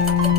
Mm-hmm.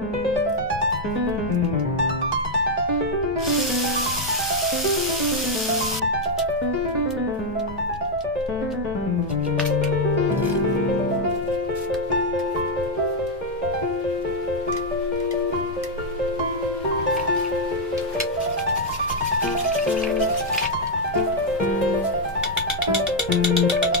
Música